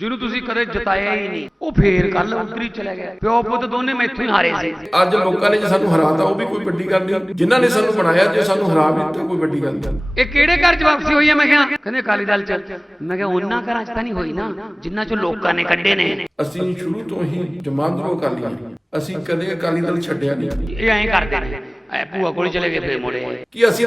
ਜਿਹਨੂੰ ਤੁਸੀਂ ਕਦੇ ਜਿਤਾਇਆ ਹੀ ਨਹੀਂ। ਉਹ ਫੇਰ ਕੱਲ ਉਤਰੀ ਚਲਾ ਗਿਆ ਪਿਓ ਪੁੱਤ ਦੋਨੇ ਮੈਥੋਂ ਹੀ ਹਾਰੇ ਸੀ। ਅੱਜ ਲੋਕਾਂ ਨੇ ਜੇ ਸਾਨੂੰ ਹਰਾਤਾ ਉਹ ਵੀ ਕੋਈ ਵੱਡੀ ਗੱਲ ਨਹੀਂ। ਜਿਨ੍ਹਾਂ ਨੇ ਸਾਨੂੰ ਬਣਾਇਆ ਜੇ ਸਾਨੂੰ ਹਰਾ ਵੀ ਦਿੱਤਾ ਕੋਈ ਵੱਡੀ ਗੱਲ ਨਹੀਂ। ਇਹ ਕਿਹੜੇ ਘਰ ਚ ਵਾਪਸੀ ਹੋਈ ਹੈ ਮੈਂ ਕਿਹਾ ਕਹਿੰਦੇ ਅਕਾਲੀ ਦਲ ਚ। ਮੈਂ ਕਿਹਾ ਉਹਨਾਂ ਘਰਾਂ ਚ ਤਾਂ ਨਹੀਂ ਹੋਈ ਨਾ ਜਿੰਨਾ ਚ ਲੋਕਾਂ ਨੇ ਕੱਢੇ ਨੇ। ਅਸੀਂ ਸ਼ੁਰੂ ਤੋਂ ਹੀ ਜਮਾਂਦਰੂ ਅਕਾਲੀ ਹਾਂ ਅਸੀਂ ਕਦੇ ਅਕਾਲੀ ਦਲ ਛੱਡਿਆ ਨਹੀਂ। ਇਹ ਐਂ ਕਰਦੇ ਨੇ। ਐ ਭੂਆ ਕੋਲ ਚਲੇ ਗਏ ਫੇਰ ਮੁੜੇ। ਕਿ ਅਸੀਂ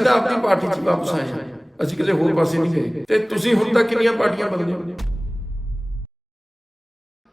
ਤਾਂ ਆਪਣੀ ਪਾਰਟੀ 'ਚ ਵਾਪਸ ਆਏ ਹਾਂ। ਅਸੀਂ ਕਿਸੇ ਹੋਰ ਪਾਸੇ ਨਹੀਂ ਗਏ। ਤੇ ਤੁਸੀਂ ਹੁਣ ਤੱਕ ਕਿੰਨੀਆਂ ਪਾਰਟੀਆਂ ਬਦਲੀਆਂ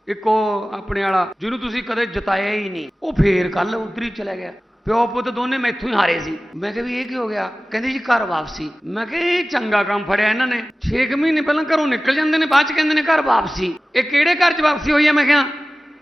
ਇੱਕ ਉਹ ਆਪਣੇ ਵਾਲਾ, ਜਿਹਨੂੰ ਤੁਸੀਂ ਕਦੇ ਜਤਾਇਆ ਹੀ ਨਹੀਂ। ਉਹ ਫੇਰ ਕੱਲ ਹੀ ਚਲਾ ਗਿਆ। ਪਿਓ ਪੁੱਤ ਦੋਨੇ ਮੈਥੋਂ ਹੀ ਹਾਰੇ ਸੀ। ਮੈਂ ਕਿਹਾ ਵੀ ਇਹ ਕੀ ਹੋ ਗਿਆ? ਕਹਿੰਦੇ ਜੀ ਘਰ ਵਾਪਸੀ। ਮੈਂ ਕਿਹਾ ਇਹ ਚੰਗਾ ਕੰਮ ਫੜਿਆ ਇਹਨਾਂ ਨੇ। 6 ਮਹੀਨੇ ਪਹਿਲਾਂ ਘਰੋਂ ਨਿਕਲ ਜਾਂਦੇ ਨੇ, ਬਾਅਦ ਚ ਕਹਿੰਦੇ ਨੇ ਘਰ ਵਾਪਸੀ। ਇਹ ਕਿਹੜੇ ਘਰ ਚ ਵਾਪਸੀ ਹੋਈ ਹੈ ਮੈਂ ਕਿਹਾ,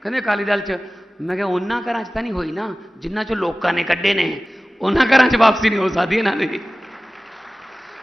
ਕਹਿੰਦੇ ਅਕਾਲੀ ਦਲ ਚ। ਮੈਂ ਕਿਹਾ, ਉਹਨਾਂ ਘਰਾਂ ਚ ਤਾਂ ਨਹੀਂ ਹੋਈ ਨਾ ਜਿੰਨਾ ਚ ਲੋਕਾਂ ਨੇ ਕੱਢੇ ਨੇ। ਉਹਨਾਂ ਘਰਾਂ ਚ ਵਾਪਸੀ ਨਹੀਂ ਹੋ ਸਕਦੀ ਇਹਨਾਂ ਦੀ।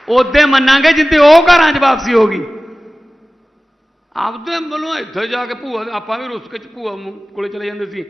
ਉਹਦੇ ਮੰਨਾਂਗੇ ਜਿੱਤੇ ਉਹ ਘਰਾਂ ਚ ਵਾਪਸੀ ਹੋਗੀ ਆਪਦੇ ਵੱਲੋਂ ਇੱਥੇ ਜਾ ਕੇ ਭੂਆ ਆਪਾਂ ਵੀ ਰੁਸਕ ਚ ਭੂਆ ਕੋਲੇ ਚਲੇ ਜਾਂਦੇ ਸੀ।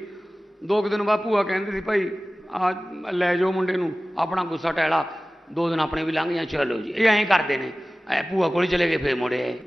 ਦੋ ਕੁ ਦਿਨ ਬਾਅਦ ਭੂਆ ਕਹਿੰਦੇ ਸੀ, ਭਾਈ, ਆ ਲੈ ਜਾਓ ਮੁੰਡੇ ਨੂੰ, ਆਪਣਾ ਗੁੱਸਾ ਟੈਲਾ ਦੋ ਦਿਨ ਆਪਣੇ ਵੀ ਲੰਘ ਜਾਂ ਚਲੋ ਜੀ। ਇਹ ਐਂ ਕਰਦੇ ਨੇ। ਐ ਭੂਆ ਕੋਲੇ ਚਲੇ ਗਏ ਫੇਰ ਮੁੜੇ ਆਏ।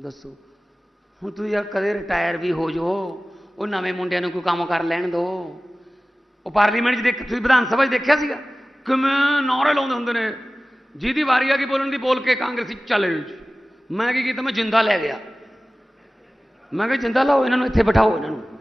ਦੱਸੋ, ਹੁਣ ਤੁਸੀਂ ਯਾਰ ਕਦੇ ਰਿਟਾਇਰ ਵੀ ਹੋ ਜਾਓ, ਉਹ ਨਵੇਂ ਮੁੰਡਿਆਂ ਨੂੰ ਕੋਈ ਕੰਮ ਕਰ ਲੈਣ ਦਿਓ ਉਹ ਪਾਰਲੀਮੈਂਟ 'ਚ ਦੇਖ ਤੁਸੀਂ ਵਿਧਾਨ ਸਭਾ 'ਚ ਦੇਖਿਆ ਸੀਗਾ? ਕਿਵੇਂ ਨਾਰੇ ਲਾਉਂਦੇ ਹੁੰਦੇ ਨੇ। ਜਿਹਦੀ ਵਾਰੀ ਆ ਗਈ ਬੋਲਣ ਦੀ, ਬੋਲ ਕੇ ਕਾਂਗਰਸੀ ਚਲੇ ਜੀ ਮੈਂ ਕੀ ਕੀਤਾ? ਮੈਂ ਜਿੰਦਾ ਲੈ ਗਿਆ। ਮੈਂ ਕਿਹਾ, ਜਿੰਦਾ ਲਾਓ, ਇਹਨਾਂ ਨੂੰ ਇੱਥੇ ਬਿਠਾਓ, ਇਹਨਾਂ ਨੂੰ।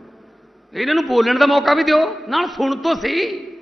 ਇਹਨਾਂ ਨੂੰ ਬੋਲਣ ਦਾ ਮੌਕਾ ਵੀ ਦਿਓ। ਨਾਲ ਸੁਣ ਤੋਂ ਸਹੀ।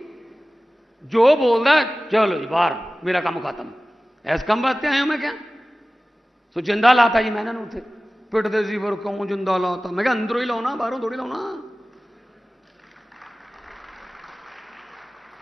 ਜੋ ਬੋਲਦਾ, ਚਲੋ ਜੀ, ਬਾਹਰ, ਮੇਰਾ ਕੰਮ ਖਤਮ। ਇਸ ਕੰਮ ਵਾਸਤੇ ਆਇਆ ਮੈਂ ਕਿਹਾ। ਸੋ ਜਿੰਦਾ ਲਾਤਾ ਜੀ ਮੈਂ ਇਹਨਾਂ ਨੂੰ ਉੱਥੇ। ਪਿੱਟਦੇ ਸੀ ਫਿਰ, ਕਿਉਂ ਜਿੰਦਾ ਲਾਤਾ? ਮੈਂ ਕਿਹਾ, ਅੰਦਰੋਂ ਹੀ ਲਾਉਣਾ, ਬਾਹਰੋਂ ਥੋੜੀ ਲਾਉਣਾ।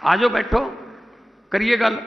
ਆਜੋ ਬੈਠੋ। ਕਰੀਏ ਗੱਲ।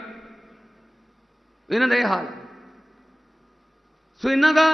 ਇਹਨਾਂ ਦਾ ਇਹ ਹਾਲ। ਸੋ ਇਹਨਾਂ ਦਾ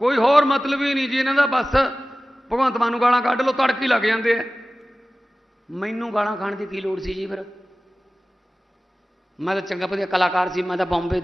ਕੋਈ ਹੋਰ ਮਤਲਬ ਹੀ ਨਹੀਂ ਜੀ, ਇਹਨਾਂ ਦਾ ਬਸ ਭਗਵੰਤ ਮਾਨ ਨੂੰ ਗਾਲਾਂ ਕੱਢ ਲੋ ਤੜਕੀ ਲੱਗ ਜਾਂਦੇ ਆ। ਮੈਨੂੰ ਗਾਲਾਂ ਖਾਣ ਦੀ ਕੀ ਲੋੜ ਸੀ ਜੀ ਫਿਰ? ਮੈਂ ਤਾਂ ਚੰਗਾ ਵਧੀਆ ਕਲਾਕਾਰ ਸੀ, ਮੈਂ ਤਾਂ ਬੰਬੇ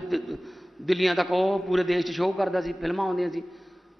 ਦਿੱਲੀਆਂ ਤੱਕ ਉਹ ਪੂਰੇ ਦੇਸ਼ 'ਚ ਸ਼ੋਅ ਕਰਦਾ ਸੀ, ਫਿਲਮਾਂ ਆਉਂਦੀਆਂ ਸੀ।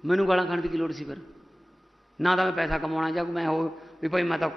ਮੈਨੂੰ ਗਾਲਾਂ ਖਾਣ ਦੀ ਕੀ ਲੋੜ ਸੀ ਫਿਰ? ਨਾ ਤਾਂ ਮੈਂ ਪੈਸਾ ਕਮਾਉਣਾ ਜਾਂ ਮੈਂ ਹੋ ਵੀ ਭਾਈ ਮੈਂ ਤਾਂ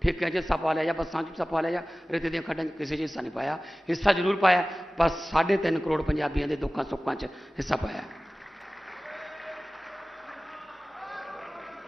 ਠੇਕਿਆਂ 'ਚ ਹਿੱਸਾ ਪਾ ਲਿਆ ਜਾਂ ਬੱਸਾਂ 'ਚ ਹਿੱਸਾ ਪਾ ਲਿਆ ਜਾਂ ਰੇਤੇ ਦੀਆਂ ਖੱਡਾਂ 'ਚ ਕਿਸੇ 'ਚ ਹਿੱਸਾ ਨਹੀਂ ਪਾਇਆ। ਹਿੱਸਾ ਜ਼ਰੂਰ ਪਾਇਆ ਬਸ 3.5 ਕਰੋੜ ਪੰਜਾਬੀਆਂ ਦੇ ਦੁੱਖਾਂ ਸੁੱਖਾਂ 'ਚ ਹਿੱਸਾ ਪਾਇਆ।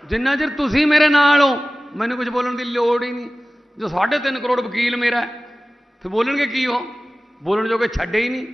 ਜਿੰਨਾ ਚਿਰ ਤੁਸੀਂ ਮੇਰੇ ਨਾਲ ਹੋ, ਮੈਨੂੰ ਕੁਝ ਬੋਲਣ ਦੀ ਲੋੜ ਹੀ ਨਹੀਂ। ਜੋ 3.5 ਕਰੋੜ ਵਕੀਲ ਮੇਰਾ ਫਿਰ ਬੋਲਣਗੇ ਕੀ ਹੋ ਬੋਲਣ ਜੋਗੇ ਛੱਡੇ ਹੀ ਨਹੀਂ।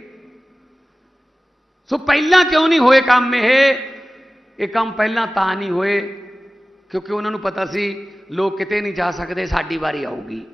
ਸੋ ਪਹਿਲਾਂ ਕਿਉਂ ਨਹੀਂ ਹੋਏ ਕੰਮ ਇਹ? ਇਹ ਕੰਮ ਪਹਿਲਾਂ ਤਾਂ ਨਹੀਂ ਹੋਏ। ਕਿਉਂਕਿ ਉਹਨਾਂ ਨੂੰ ਪਤਾ ਸੀ, ਲੋਕ ਕਿਤੇ ਨਹੀਂ ਜਾ ਸਕਦੇ, ਸਾਡੀ ਵਾਰੀ ਆਊਗੀ।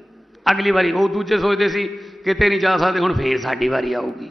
ਅਗਲੀ ਵਾਰੀ ਉਹ ਦੂਜੇ ਸੋਚਦੇ ਸੀ, ਕਿਤੇ ਨਹੀਂ ਜਾ ਸਕਦੇ, ਹੁਣ ਫੇਰ ਸਾਡੀ ਵਾਰੀ ਆਊਗੀ।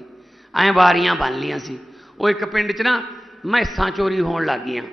ਐਂ ਵਾਰੀਆਂ ਬਣ ਲੀਆਂ ਸੀ। ਉਹ ਇੱਕ ਪਿੰਡ 'ਚ ਨਾ ਮੈਸਾਂ ਚੋਰੀ ਹੋਣ ਲੱਗ ਗਈਆਂ।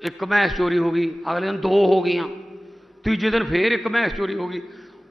ਇੱਕ ਮੈਸ ਚੋਰੀ ਹੋ ਗਈ, ਅਗਲੇ ਦਿਨ ਦੋ ਹੋ ਗਈਆਂ। ਤੀਜੇ ਦਿਨ ਫੇਰ ਇੱਕ ਮੈਸ ਚੋਰੀ ਹੋ ਗਈ।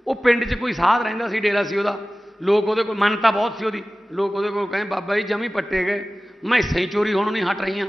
ਉਹ ਪਿੰਡ 'ਚ ਕੋਈ ਸਾਧ ਰਹਿੰਦਾ ਸੀ, ਡੇਰਾ ਸੀ ਉਹਦਾ। ਲੋਕ ਉਹਦੇ ਕੋਲ ਮੰਨਤਾ ਬਹੁਤ ਸੀ ਉਹਦੀ। ਲੋਕ ਉਹਦੇ ਕੋਲ ਕਹਿੰਦੇ, ਬਾਬਾ ਜੀ ਜਮੀ ਪੱਟੇ ਗਏ। ਮੈਸਾਂ ਹੀ ਚੋਰੀ ਹੋਣੋਂ ਨਹੀਂ ਹਟ ਰਹੀਆਂ।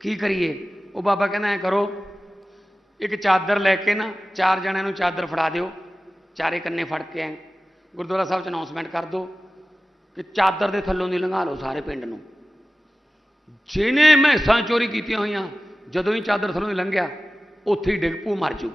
ਕੀ ਕਰੀਏ? ਉਹ ਬਾਬਾ ਕਹਿੰਦਾ ਐ ਕਰੋ, ਇੱਕ ਚਾਦਰ ਲੈ ਕੇ ਨਾ, ਚਾਰ ਜਣਿਆਂ ਨੂੰ ਚਾਦਰ ਫੜਾ ਦਿਓ। ਚਾਰੇ ਕੰਨੇ ਫੜ ਕੇ ਐ ਗੁਰਦੁਆਰਾ ਸਾਹਿਬ 'ਚ ਅਨਾਉਂਸਮੈਂਟ ਕਰ ਦਿਓ ਕਿ ਚਾਦਰ ਦੇ ਥੱਲੋਂ ਦੀ ਲੰਘਾ ਲਓ ਸਾਰੇ ਪਿੰਡ ਨੂੰ। ਜਿਹਨੇ ਮੈਸਾਂ ਚੋਰੀ ਕੀਤੀਆਂ ਹੋਈਆਂ, ਜਦੋਂ ਹੀ ਚਾਦਰ ਥੱਲੋਂ ਦੀ ਲੰਘਿਆ, ਉੱਥੇ ਹੀ ਡਿੱਗ ਪੂ ਮਰ ਜੂ।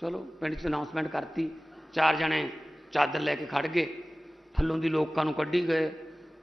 ਚਲੋ, ਪਿੰਡ 'ਚ ਅਨਾਉਂਸਮੈਂਟ ਕਰਤੀ, ਚਾਰ ਜਣੇ ਚਾਦਰ ਲੈ ਕੇ ਖੜ ਗਏ। ਥੱਲੋਂ ਦੀ ਲੋਕਾਂ ਨੂੰ ਕੱਢੀ ਗਏ,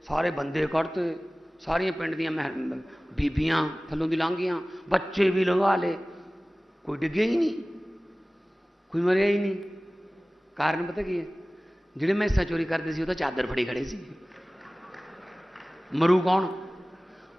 ਸਾਰੇ ਬੰਦੇ ਕੱਢਤੇ। ਸਾਰੀਆਂ ਪਿੰਡ ਦੀਆਂ ਮਹਿ- ਬੀਬੀਆਂ ਥੱਲੋਂ ਦੀ ਲੰਘ ਬੱਚੇ ਵੀ ਲੰਘਾ ਲਏ। ਕੋਈ ਡਿੱਗਿਆ ਹੀ ਨਹੀਂ, ਕੋਈ ਮਰਿਆ ਹੀ ਨਹੀਂ। ਕਾਰਨ ਪਤਾ ਕੀ ਹੈ? ਜਿਹੜੇ ਮੈਸਾਂ ਚੋਰੀ ਕਰਦੇ ਸੀ, ਉਹ ਤਾਂ ਚਾਦਰ ਫੜੀ ਖੜੇ ਸੀ। ਮਰੂ ਕੌਣ?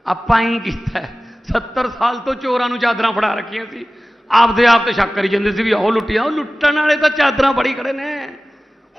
ਆਪਾਂ ਹੀ ਕੀਤਾ ਹੈ। 70 ਸਾਲ ਤੋਂ ਚੋਰਾਂ ਨੂੰ ਚਾਦਰਾਂ ਫੜਾ ਰੱਖੀਆਂ ਸੀ। ਆਪਦੇ ਆਪ ਤੇ ਸ਼ੱਕ ਕਰੀ ਜਾਂਦੇ ਸੀ ਵੀ ਉਹ ਲੁੱਟੀਆਂ ਉਹ ਲੁੱਟਣ ਵਾਲੇ ਤਾਂ ਚਾਦਰਾਂ ਫੜੀ ਖੜੇ ਨੇ।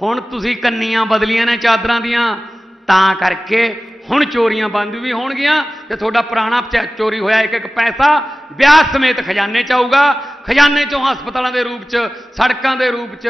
ਹੁਣ ਤੁਸੀਂ ਕੰਨੀਆਂ ਬਦਲੀਆਂ ਨੇ ਚਾਦਰਾਂ ਦੀਆਂ, ਤਾਂ ਕਰਕੇ ਹੁਣ ਚੋਰੀਆਂ ਬੰਦ ਵੀ ਹੋਣਗੀਆਂ ਤੇ ਤੁਹਾਡਾ ਪੁਰਾਣਾ ਚੋਰੀ ਹੋਇਆ ਇੱਕ ਇੱਕ ਪੈਸਾ ਵਿਆਹ ਸਮੇਤ ਖਜ਼ਾਨੇ ਚ ਆਊਗਾ। ਖਜ਼ਾਨੇ ਚੋਂ ਹਸਪਤਾਲਾਂ ਦੇ ਰੂਪ ਚ, ਸੜਕਾਂ ਦੇ ਰੂਪ ਚ,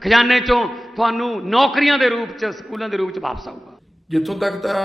ਖਜ਼ਾਨੇ ਚੋਂ ਤੁਹਾਨੂੰ ਨੌਕਰੀਆਂ ਦੇ ਰੂਪ ਚ, ਸਕੂਲਾਂ ਦੇ ਰੂਪ ਚ ਵਾਪਸ ਆਊਗਾ। ਜਿੱਥੋਂ ਤੱਕ ਤਾਂ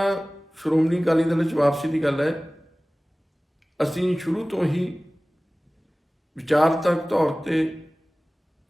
ਸ਼੍ਰੋਮਣੀ ਅਕਾਲੀ ਦਲ ਵਿੱਚ ਵਾਪਸੀ ਦੀ ਗੱਲ ਹੈ, ਅਸੀਂ ਸ਼ੁਰੂ ਤੋਂ ਹੀ ਵਿਚਾਰਤਕ ਤੌਰ ਤੇ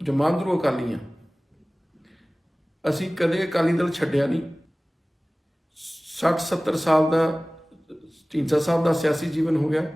ਜਮਾਂਦਰੂ ਅਕਾਲੀ ਹਾਂ। ਅਸੀਂ ਕਦੇ ਅਕਾਲੀ ਦਲ ਛੱਡਿਆ ਨਹੀਂ। 60 70 ਸਾਲ ਦਾ ਢੀਂਡਸਾ ਸਾਹਿਬ ਦਾ ਸਿਆਸੀ ਜੀਵਨ ਹੋ ਗਿਆ।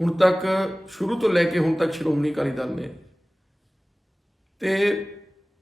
ਹੁਣ ਤੱਕ ਸ਼ੁਰੂ ਤੋਂ ਲੈ ਕੇ ਹੁਣ ਤੱਕ ਸ਼੍ਰੋਮਣੀ ਅਕਾਲੀ ਦਲ ਨੇ। ਤੇ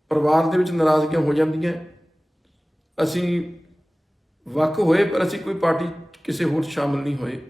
ਪਰਿਵਾਰ ਦੇ ਵਿੱਚ ਨਾਰਾਜ਼ਗੀਆਂ ਹੋ ਜਾਂਦੀਆਂ। ਅਸੀਂ ਵੱਖ ਹੋਏ, ਪਰ ਅਸੀਂ ਕੋਈ ਪਾਰਟੀ ਕਿਸੇ ਹੋਰ 'ਚ ਸ਼ਾਮਲ ਨਹੀਂ ਹੋਏ।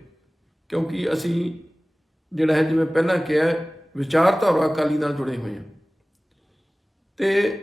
ਕਿਉਂਕਿ ਅਸੀਂ ਜਿਹੜਾ ਹੈ, ਜਿਵੇਂ ਪਹਿਲਾਂ ਕਿਹਾ, ਵਿਚਾਰਧਾਰਾ ਅਕਾਲੀ ਨਾਲ ਜੁੜੇ ਹੋਏ ਹਾਂ। ਤੇ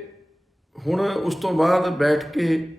ਹੁਣ ਉਸ ਤੋਂ ਬਾਅਦ ਬੈਠ ਕੇ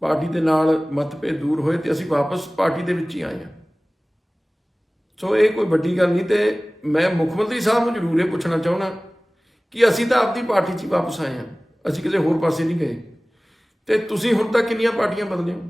ਪਾਰਟੀ ਦੇ ਨਾਲ ਮਤਭੇਦ ਦੂਰ ਹੋਏ ਤੇ ਅਸੀਂ ਵਾਪਸ ਪਾਰਟੀ ਦੇ ਵਿੱਚ ਹੀ ਆਏ ਹਾਂ। ਸੋ ਇਹ ਕੋਈ ਵੱਡੀ ਗੱਲ ਨਹੀਂ ਤੇ ਮੈਂ ਮੁੱਖ ਮੰਤਰੀ ਸਾਹਿਬ ਨੂੰ ਜ਼ਰੂਰ ਇਹ ਪੁੱਛਣਾ ਚਾਹੁੰਦਾ ਕਿ ਅਸੀਂ ਤਾਂ ਆਪਦੀ ਪਾਰਟੀ 'ਚ ਹੀ ਵਾਪਸ ਆਏ ਹਾਂ। ਅਸੀਂ ਕਿਸੇ ਹੋਰ ਪਾਸੇ ਨਹੀਂ ਗਏ। ਤੇ ਤੁਸੀਂ ਹੁਣ ਤੱਕ ਕਿੰਨੀਆਂ ਪਾਰਟੀਆਂ ਬਦਲੇ ਹੋ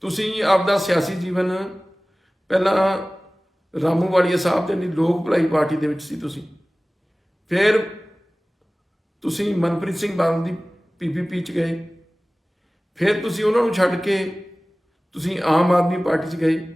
ਤੁਸੀਂ ਆਪਦਾ ਸਿਆਸੀ ਜੀਵਨ ਪਹਿਲਾਂ ਰਾਮੂ ਵਾਲੀਆ ਸਾਹਿਬ ਦੇ ਲਈ ਲੋਕ ਭਲਾਈ ਪਾਰਟੀ ਦੇ ਵਿੱਚ ਸੀ ਤੁਸੀਂ। ਫਿਰ ਤੁਸੀਂ ਮਨਪ੍ਰੀਤ ਸਿੰਘ ਬਾਦਲ ਦੀ ਪੀਪੀਪੀ ਚ ਗਏ। ਫਿਰ ਤੁਸੀਂ ਉਹਨਾਂ ਨੂੰ ਛੱਡ ਕੇ ਤੁਸੀਂ ਆਮ ਆਦਮੀ ਪਾਰਟੀ ਚ ਗਏ।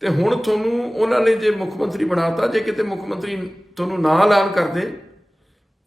ਤੇ ਹੁਣ ਤੁਹਾਨੂੰ ਉਹਨਾਂ ਨੇ ਜੇ ਮੁੱਖ ਮੰਤਰੀ ਬਣਾਤਾ, ਜੇ ਕਿਤੇ ਮੁੱਖ ਮੰਤਰੀ ਤੁਹਾਨੂੰ ਨਾ ਐਲਾਨ ਕਰਦੇ,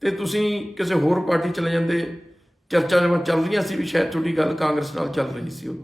ਤੇ ਤੁਸੀਂ ਕਿਸੇ ਹੋਰ ਪਾਰਟੀ ਚਲੇ ਜਾਂਦੇ। ਚਰਚਾ ਜਿਵੇਂ ਚੱਲ ਰਹੀਆਂ ਸੀ ਵੀ ਸ਼ਾਇਦ ਤੁਹਾਡੀ ਗੱਲ ਕਾਂਗਰਸ ਨਾਲ ਚੱਲ ਰਹੀ ਸੀ ਉਹ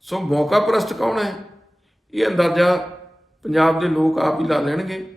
ਸੋ ਮੌਕਾ ਪ੍ਰਸਤ ਕੌਣ ਹੈ? ਇਹ ਅੰਦਾਜ਼ਾ ਪੰਜਾਬ ਦੇ ਲੋਕ ਆਪ ਹੀ ਲਾ ਲੈਣਗੇ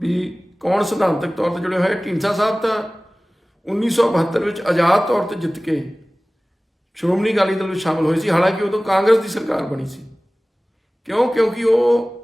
ਵੀ ਕੌਣ ਸਿਧਾਂਤਕ ਤੌਰ ਤੇ ਜੁੜੇ ਹੋਏ ਢੀਂਡਸਾ ਸਾਹਿਬ ਤਾਂ 1972 ਵਿੱਚ ਆਜ਼ਾਦ ਤੌਰ ਤੇ ਜਿੱਤ ਕੇ ਸ਼੍ਰੋਮਣੀ ਅਕਾਲੀ ਦਲ ਵਿੱਚ ਸ਼ਾਮਲ ਹੋਏ ਸੀ। ਹਾਲਾਂਕਿ ਉਦੋਂ ਕਾਂਗਰਸ ਦੀ ਸਰਕਾਰ ਬਣੀ ਸੀ। ਕਿਉਂ? ਕਿਉਂਕਿ ਉਹ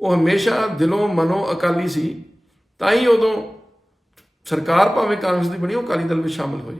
ਉਹ ਹਮੇਸ਼ਾ ਦਿਲੋਂ ਮਨੋਂ ਅਕਾਲੀ ਸੀ। ਤਾਂ ਹੀ ਉਦੋਂ ਸਰਕਾਰ ਭਾਵੇਂ ਕਾਂਗਰਸ ਦੀ ਬਣੀ, ਉਹ ਅਕਾਲੀ ਦਲ ਵਿੱਚ ਸ਼ਾਮਲ ਹੋਈ।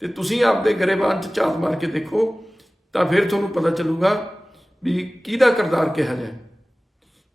ਤੇ ਤੁਸੀਂ ਆਪਦੇ ਗਰੇਬਾਨ ਚ ਝਾਤ ਮਾਰ ਕੇ ਦੇਖੋ, ਤਾਂ ਫਿਰ ਤੁਹਾਨੂੰ ਪਤਾ ਚੱਲੂਗਾ ਵੀ ਕਿਹਦਾ ਕਿਰਦਾਰ ਕਿਹਾ ਜਾਏ।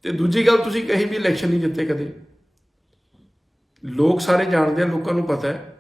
ਤੇ ਦੂਜੀ ਗੱਲ, ਤੁਸੀਂ ਕਹੀ ਵੀ ਇਲੈਕਸ਼ਨ ਨਹੀਂ ਜਿੱਤੇ ਕਦੇ। ਲੋਕ ਸਾਰੇ ਜਾਣਦੇ ਆ, ਲੋਕਾਂ ਨੂੰ ਪਤਾ ਹੈ।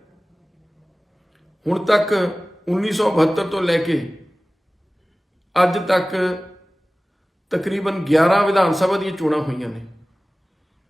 ਹੁਣ ਤੱਕ 1972 ਤੋਂ ਲੈ ਕੇ ਅੱਜ ਤੱਕ ਤਕਰੀਬਨ 11 ਵਿਧਾਨ ਸਭਾ ਦੀਆਂ ਚੋਣਾਂ ਹੋਈਆਂ ਨੇ।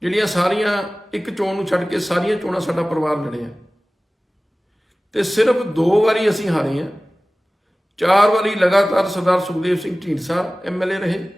ਜਿਹੜੀਆਂ ਸਾਰੀਆਂ ਇੱਕ ਚੋਣ ਨੂੰ ਛੱਡ ਕੇ ਸਾਰੀਆਂ ਚੋਣਾਂ ਸਾਡਾ ਪਰਿਵਾਰ ਲੜਿਆ ਤੇ ਸਿਰਫ ਦੋ ਵਾਰੀ ਅਸੀਂ ਹਾਰੇ ਆ। ਚਾਰ ਵਾਰੀ ਲਗਾਤਾਰ ਸਰਦਾਰ ਸੁਖਦੇਵ ਸਿੰਘ ਢੀਂਡਸਾ ਐਮਐਲਏ ਰਹੇ।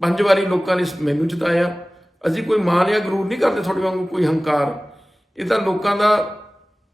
ਪੰਜ ਵਾਰੀ ਲੋਕਾਂ ਨੇ ਮੈਨੂੰ ਜਿਤਾਇਆ। ਅਸੀਂ ਕੋਈ ਮਾਣ ਜਾਂ ਗਰੂਰ ਨਹੀਂ ਕਰਦੇ ਤੁਹਾਡੇ ਵਾਂਗੂ ਕੋਈ ਹੰਕਾਰ। ਇਹ ਤਾਂ ਲੋਕਾਂ ਦਾ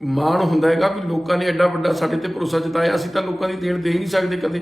ਮਾਣ ਹੁੰਦਾ ਹੈਗਾ ਵੀ ਲੋਕਾਂ ਨੇ ਐਡਾ ਵੱਡਾ ਸਾਡੇ ਤੇ ਭਰੋਸਾ ਜਤਾਇਆ, ਅਸੀਂ ਤਾਂ ਲੋਕਾਂ ਦੀ ਦੇਣ ਦੇ ਹੀ ਨਹੀਂ ਸਕਦੇ ਕਦੇ।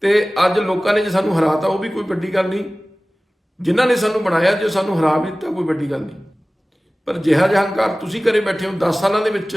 ਤੇ ਅੱਜ ਲੋਕਾਂ ਨੇ ਜੇ ਸਾਨੂੰ ਹਰਾਤਾ, ਉਹ ਵੀ ਕੋਈ ਵੱਡੀ ਗੱਲ ਨਹੀਂ। ਜਿਨ੍ਹਾਂ ਨੇ ਸਾਨੂੰ ਬਣਾਇਆ, ਜੇ ਸਾਨੂੰ ਹਰਾ ਵੀ ਦਿੱਤਾ, ਕੋਈ ਵੱਡੀ ਗੱਲ ਨਹੀਂ। ਪਰ ਜਿਹਾ ਜਿਹਾ ਹੰਕਾਰ ਤੁਸੀਂ ਕਰੇ ਬੈਠੇ ਹੋ 10 ਸਾਲਾਂ ਦੇ ਵਿੱਚ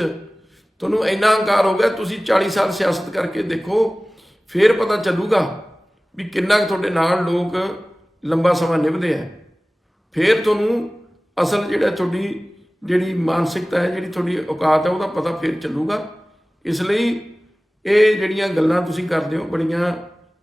ਤੁਹਾਨੂੰ ਇੰਨਾ ਹੰਕਾਰ ਹੋ ਗਿਆ, ਤੁਸੀਂ 40 ਸਾਲ ਸਿਆਸਤ ਕਰਕੇ ਦੇਖੋ, ਫੇਰ ਪਤਾ ਚੱਲੂਗਾ ਵੀ ਕਿੰਨਾ ਕੁ ਤੁਹਾਡੇ ਨਾਲ ਲੋਕ ਲੰਬਾ ਸਮਾਂ ਨਿਭਦੇ ਆ। ਫੇਰ ਤੁਹਾਨੂੰ ਅਸਲ ਜਿਹੜਾ ਤੁਹਾਡੀ ਜਿਹੜੀ ਮਾਨਸਿਕਤਾ ਹੈ, ਜਿਹੜੀ ਤੁਹਾਡੀ ਔਕਾਤ ਹੈ, ਉਹਦਾ ਪਤਾ ਫੇਰ ਚੱਲੂਗਾ। ਇਸ ਲਈ ਇਹ ਜਿਹੜੀਆਂ ਗੱਲਾਂ ਤੁਸੀਂ ਕਰਦੇ ਹੋ, ਬੜੀਆਂ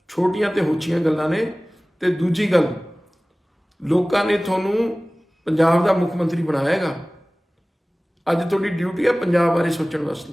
ਛੋਟੀਆਂ ਤੇ ਹੋਛੀਆਂ ਗੱਲਾਂ ਨੇ। ਤੇ ਦੂਜੀ ਗੱਲ, ਲੋਕਾਂ ਨੇ ਤੁਹਾਨੂੰ ਪੰਜਾਬ ਦਾ ਮੁੱਖ ਮੰਤਰੀ ਬਣਾਇਆ ਹੈਗਾ। ਅੱਜ ਤੁਹਾਡੀ ਡਿਊਟੀ ਹੈ ਪੰਜਾਬ ਬਾਰੇ ਸੋਚਣ ਵਾਸਤੇ।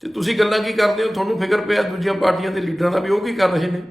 ਤੇ ਤੁਸੀਂ ਗੱਲਾਂ ਕੀ ਕਰਦੇ ਹੋ? ਤੁਹਾਨੂੰ ਫਿਕਰ ਪਿਆ ਦੂਜੀਆਂ ਪਾਰਟੀਆਂ ਦੇ ਲੀਡਰਾਂ ਦਾ ਵੀ ਉਹ ਕੀ ਕਰ ਰਹੇ ਨੇ?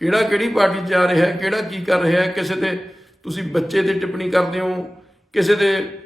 ਕਿਹੜਾ ਕਿਹੜੀ ਪਾਰਟੀ 'ਚ ਜਾ ਰਿਹਾ ਹੈ, ਕਿਹੜਾ ਕੀ ਕਰ ਰਿਹਾ ਹੈ? ਕਿਸੇ ਤੇ ਤੁਸੀਂ ਬੱਚੇ ਤੇ ਟਿੱਪਣੀ ਕਰਦੇ ਹੋ, ਕਿਸੇ ਦੇ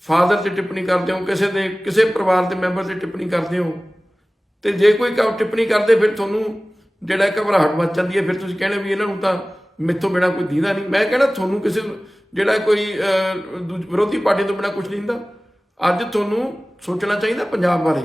ਫਾਦਰ ਤੇ ਟਿੱਪਣੀ ਕਰਦੇ ਹੋ ਕਿਸੇ ਦੇ ਕਿਸੇ ਪਰਿਵਾਰ ਦੇ ਮੈਂਬਰ ਤੇ ਟਿੱਪਣੀ ਕਰਦੇ ਹੋ ਤੇ ਜੇ ਕੋਈ ਕੰਮ ਟਿੱਪਣੀ ਕਰਦੇ ਫਿਰ ਤੁਹਾਨੂੰ ਜਿਹੜਾ ਘਬਰਾਹਟ ਮਚ ਜਾਂਦੀ ਹੈ ਫਿਰ ਤੁਸੀਂ ਕਹਿੰਦੇ ਵੀ ਇਹਨਾਂ ਨੂੰ ਤਾਂ ਮੇਥੋਂ ਬਿਨਾ ਕੋਈ ਦੀਦਾ ਨਹੀਂ। ਮੈਂ ਕਹਿੰਦਾ ਤੁਹਾਨੂੰ ਕਿਸੇ ਜਿਹੜਾ ਕੋਈ ਅਹ, ਵਿਰੋਧੀ ਪਾਰਟੀ ਤੋਂ ਬਿਨਾ ਕੁਝ ਨਹੀਂ ਦਿੰਦਾ ਅੱਜ ਤੁਹਾਨੂੰ ਸੋਚਣਾ ਚਾਹੀਦਾ ਪੰਜਾਬ ਬਾਰੇ।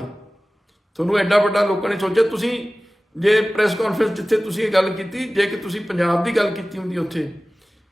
ਤੁਹਾਨੂੰ ਐਡਾ ਵੱਡਾ ਲੋਕਾਂ ਨੇ ਸੋਚਿਆ। ਤੁਸੀਂ ਜੇ ਪ੍ਰੈਸ ਕਾਨਫਰੰਸ ਜਿੱਥੇ ਤੁਸੀਂ ਇਹ ਗੱਲ ਕੀਤੀ ਜੇ ਕਿ ਤੁਸੀਂ ਪੰਜਾਬ ਦੀ ਗੱਲ ਕੀਤੀ ਹੁੰਦੀ ਉੱਥੇ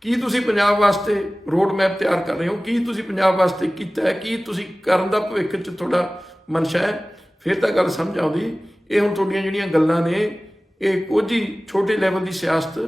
ਕੀ ਤੁਸੀਂ ਪੰਜਾਬ ਵਾਸਤੇ ਰੋਡ ਮੈਪ ਤਿਆਰ ਕਰ ਰਹੇ ਹੋ? ਕੀ ਤੁਸੀਂ ਪੰਜਾਬ ਵਾਸਤੇ ਕੀਤਾ ਹੈ? ਕੀ ਤੁਸੀਂ ਕਰਨ ਦਾ ਭਵਿੱਖ 'ਚ ਤੁਹਾਡਾ ਮਨਸ਼ਾ ਹੈ? ਫਿਰ ਤਾਂ ਗੱਲ ਸਮਝ ਆਉਂਦੀ। ਇਹ ਹੁਣ ਤੁਹਾਡੀਆਂ ਜਿਹੜੀਆਂ ਗੱਲਾਂ ਨੇ, ਇਹ ਕੁਝ ਹੀ ਛੋਟੇ ਲੈਵਲ ਦੀ ਸਿਆਸਤ,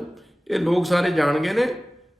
ਇਹ ਲੋਕ ਸਾਰੇ ਜਾਣਗੇ ਨੇ।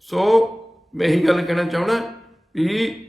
ਸੋ ਮੈਂ ਇਹੀ ਗੱਲ ਕਹਿਣਾ ਚਾਹਣਾ ਵੀ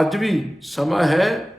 ਅੱਜ ਵੀ ਸਮਾਂ ਹੈ,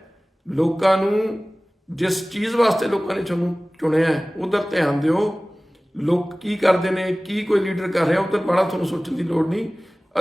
ਲੋਕਾਂ ਨੂੰ ਜਿਸ ਚੀਜ਼ ਵਾਸਤੇ ਲੋਕਾਂ ਨੇ ਤੁਹਾਨੂੰ ਚੁਣਿਆ ਹੈ ਧਿਆਨ ਦਿਓ। ਲੋਕ ਕੀ ਕਰਦੇ ਨੇ, ਕੀ ਕੋਈ ਲੀਡਰ ਕਰ ਰਿਹਾ ਉਧਰ ਬੜਾ ਤੁਹਾਨੂੰ ਸੋਚਣ ਦੀ ਲੋੜ ਨਹੀਂ।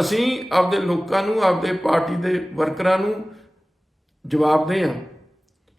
ਅਸੀਂ ਆਪਦੇ ਲੋਕਾਂ ਨੂੰ, ਆਪਦੇ ਪਾਰਟੀ ਦੇ ਵਰਕਰਾਂ ਨੂੰ ਜਵਾਬ ਦੇ ਹਾਂ।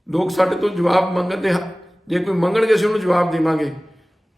ਲੋਕ ਸਾਡੇ ਤੋਂ ਜਵਾਬ ਮੰਗਣ ਦੇ ਹ- ਜੇ ਕੋਈ ਮੰਗਣਗੇ, ਅਸੀਂ ਉਹਨੂੰ ਜਵਾਬ ਦੇਵਾਂਗੇ।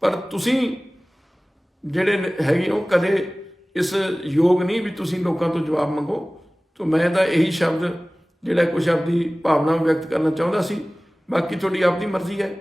ਪਰ ਤੁਸੀਂ ਜਿਹੜੇ ਹੈਗੇ ਉਹ ਕਦੇ ਇਸ ਯੋਗ ਨਹੀਂ ਵੀ ਤੁਸੀਂ ਲੋਕਾਂ ਤੋਂ ਜਵਾਬ ਮੰਗੋ। ਤਾਂ ਮੈਂ ਤਾਂ ਇਹੀ ਸ਼ਬਦ, ਜਿਹੜਾ ਕੁਝ ਆਪਦੀ ਭਾਵਨਾ ਵਿਅਕਤ ਕਰਨਾ ਚਾਹੁੰਦਾ ਸੀ। ਬਾਕੀ ਤੁਹਾਡੀ ਆਪਦੀ ਮਰਜ਼ੀ ਹੈ।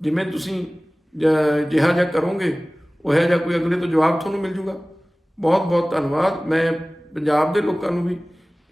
ਜਿਵੇਂ ਤੁਸੀਂ ਜਿਹਾ ਜਿਹਾ ਕਰੋਗੇ, ਉਹ ਜਿਹਾ ਕੋਈ ਅਗਲੇ ਤੋਂ ਜਵਾਬ ਤੁਹਾਨੂੰ ਮਿਲ ਜੂਗਾ। ਬਹੁਤ ਬਹੁਤ ਧੰਨਵਾਦ। ਮੈਂ ਪੰਜਾਬ ਦੇ ਲੋਕਾਂ ਨੂੰ ਵੀ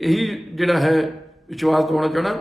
ਇਹੀ ਜਿਹੜਾ ਹੈ ਵਿਸ਼ਵਾਸ ਦਿਵਾਉਣਾ ਚਾਹਣਾ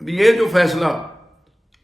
ਵੀ ਇਹ ਜੋ ਫੈਸਲਾ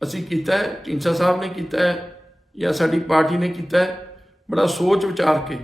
ਅਸੀਂ ਕੀਤਾ ਹੈ, ਢੀਂਡਸਾ ਸਾਹਿਬ ਨੇ ਕੀਤਾ ਹੈ ਜਾਂ ਸਾਡੀ ਪਾਰਟੀ ਨੇ ਕੀਤਾ ਹੈ, ਬੜਾ ਸੋਚ ਵਿਚਾਰ ਕੇ,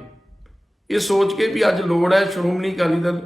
ਇਹ ਸੋਚ ਕੇ ਵੀ ਅੱਜ ਲੋੜ ਹੈ ਸ਼੍ਰੋਮਣੀ ਅਕਾਲੀ ਦਲ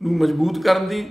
ਨੂੰ ਮਜ਼ਬੂਤ ਕਰਨ ਦੀ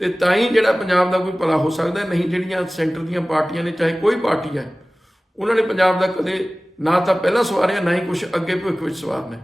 ਤੇ ਤਾਂ ਹੀ ਜਿਹੜਾ ਪੰਜਾਬ ਦਾ ਕੋਈ ਭਲਾ ਹੋ ਸਕਦਾ ਨਹੀਂ ਜਿਹੜੀਆਂ ਸੈਂਟਰ ਦੀਆਂ ਪਾਰਟੀਆਂ ਨੇ, ਚਾਹੇ ਕੋਈ ਪਾਰਟੀ ਹੈ ਉਹਨਾਂ ਨੇ ਪੰਜਾਬ ਦਾ ਕਦੇ ਨਾ ਤਾਂ ਪਹਿਲਾਂ ਸਵਾਰਿਆ, ਨਾ ਹੀ ਕੁਝ ਅੱਗੇ ਭਵਿੱਖ ਵਿੱਚ ਸਵਾਰਨਾ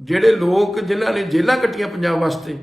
ਜਿਹੜੇ ਲੋਕ ਜਿਨ੍ਹਾਂ ਨੇ ਜੇਲਾਂ ਕੱਟੀਆਂ ਪੰਜਾਬ ਵਾਸਤੇ,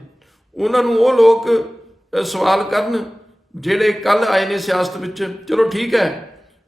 ਉਹਨਾਂ ਨੂੰ ਉਹ ਲੋਕ ਸਵਾਲ ਕਰਨ, ਜਿਹੜੇ ਕੱਲ ਆਏ ਨੇ ਸਿਆਸਤ ਵਿੱਚ, ਚਲੋ ਠੀਕ ਹੈ,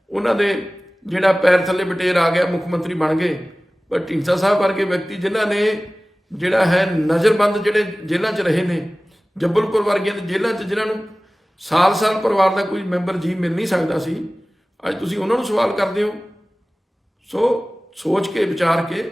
ਉਹਨਾਂ ਦੇ ਜਿਹੜਾ ਪੈਰ ਥੱਲੇ ਬਟੇਰ ਆ ਗਿਆ, ਮੁੱਖ ਮੰਤਰੀ ਬਣ ਗਏ, ਪਰ ਢੀਂਡਸਾ ਸਾਹਿਬ ਵਰਗੇ ਵਿਅਕਤੀ ਜਿਨ੍ਹਾਂ ਨੇ ਜਿਹੜਾ ਹੈ ਨਜ਼ਰਬੰਦ ਜਿਹੜੇ ਜੇਲ੍ਹਾਂ 'ਚ ਰਹੇ ਨੇ, ਜੱਬਲਪੁਰ ਵਰਗੀਆਂ ਦੇ ਜੇਲ੍ਹਾਂ 'ਚ ਜਿਨ੍ਹਾਂ ਨੂੰ ਸਾਲ-ਸਾਲ ਪਰਿਵਾਰ ਦਾ ਕੋਈ ਮੈਂਬਰ ਜੀ ਮਿਲ ਨਹੀਂ ਸਕਦਾ ਸੀ ਅੱਜ ਤੁਸੀਂ ਉਹਨਾਂ ਨੂੰ ਸਵਾਲ ਕਰਦੇ ਹੋ। ਸੋ ਸੋਚ ਕੇ, ਵਿਚਾਰ ਕੇ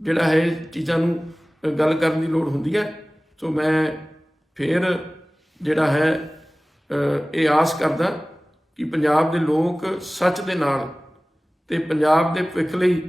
ਜਿਹੜਾ ਹੈ ਚੀਜ਼ਾਂ ਨੂੰ ਗੱਲ ਕਰਨ ਦੀ ਲੋੜ ਹੁੰਦੀ ਹੈ। ਸੋ ਮੈਂ ਫੇਰ ਜਿਹੜਾ ਹੈ ਇਹ ਆਸ ਕਰਦਾ ਕਿ ਪੰਜਾਬ ਦੇ ਲੋਕ ਸੱਚ ਦੇ ਨਾਲ ਤੇ ਪੰਜਾਬ ਦੇ ਭਵਿੱਖ ਲਈ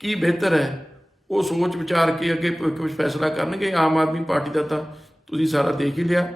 ਕੀ ਬਿਹਤਰ ਹੈ, ਉਹ ਸੋਚ ਵਿਚਾਰ ਕੇ ਅੱਗੇ ਭਵਿੱਖ ਵਿੱਚ ਫੈਸਲਾ ਕਰਨਗੇ। ਆਮ ਆਦਮੀ ਪਾਰਟੀ ਦਾ ਤਾਂ ਤੁਸੀਂ ਸਾਰਾ ਦੇਖ ਹੀ ਲਿਆ।